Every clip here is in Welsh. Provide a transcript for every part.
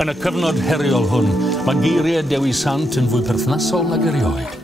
Yn y cyfnod heriol hwn, mae geiriau Dewi Sant yn fwy perthnasol nag erioed.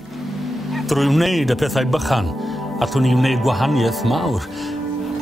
Drwy wneud y pethau bychan, allwn ni wneud gwahaniaeth mawr.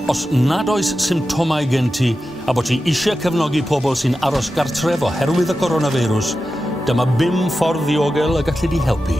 Os nad oes symptomau gen ti a bod ti eisiau cefnogi pobl sy'n aros gartref oherwydd y coronavirus, dyma bum ffordd ddiogel y gallu di helpu.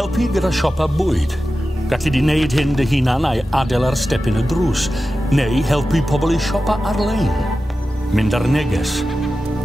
Helpu gyda siopa bwyd. Gallu di wneud hyn dy hunan a'i adael ar stepyn y drws, neu helpu pobl i siopa ar-lein. Mynd ar neges,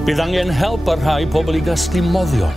Bydd angen help ar rhai pobl i gasglu moddion.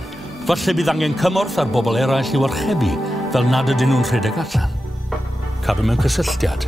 Falle bydd angen cymorth ar bobl eraill i warchebu fel nad ydyn nhw'n rhedeg allan. Cadw mewn cysylltiad.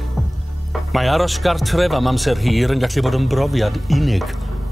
Mae aros gartref am amser hir yn gallu bod yn brofiad unig.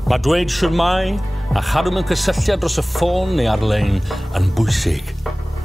Mae dweud siwrmai a chadw mewn cysylltiad dros y ffôn neu ar-lein yn bwysig.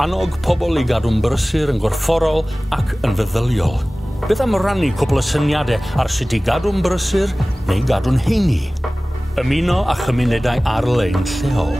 Anog pobl i gadw'n brysur yn gorfforol ac yn feddyliol. Beth am rannu cwbl o syniadau ar sut i gadw'n brysur neu gadw'n heini? Ymuno a chymunedau ar-lein lleol.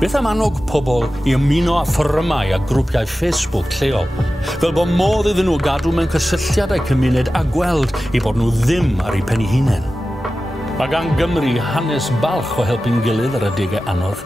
Beth am annog pobl i ymuno a ffyrmau a grwpiau Facebook lleol? Fel bod modd iddyn nhw gadw mewn cysylltiadau cymuned a gweld i bod nhw ddim ar eu pen eu hunain. Mae gan Gymru hanes balch o helpu'n gilydd ar adegau anodd.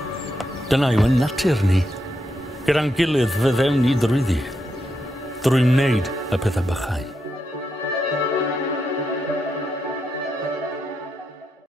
Dyna yw yn natur ni. Gyda'n gilydd fyddewn ni drwyddi. Drwy'n wneud y pethau bychain.